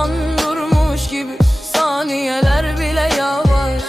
zaman durmuş gibi Saniyeler bile yavaş.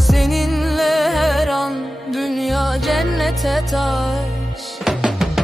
Seninle her an dünya cennete taş.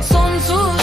Sonsuz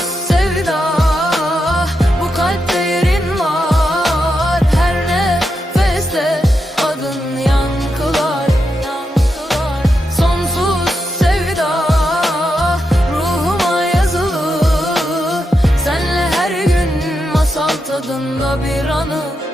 masal tadında bir anı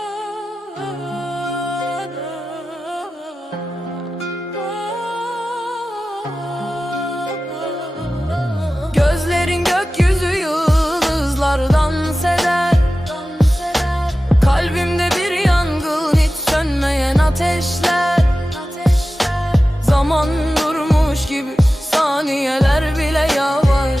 saniyeler bile yavaş.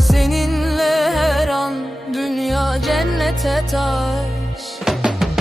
Seninle her an dünya cennete taş.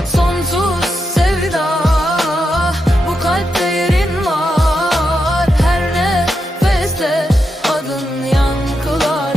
Sonsuz sevda bu kalpte yerin var. Her nefeste adın yankılar.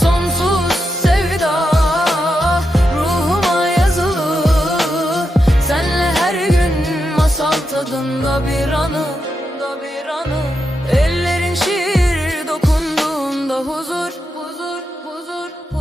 Sonsuz sevda ruhuma yazılı. Senle her gün masal tadında bir anı bir anı Ellerin şiir dokunduğunda huzur huzur huzur huzur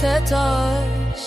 kalite taş.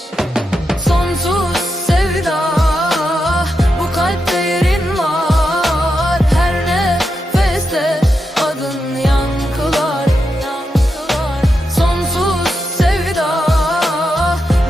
Sonsuz sevda bu kalpte yerin var. Her nefeste adın yankılar. Sonsuz sevda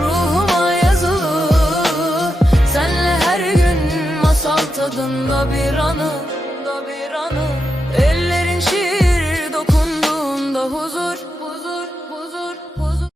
ruhuma yazılı. Senle her gün masal tadında bir anı.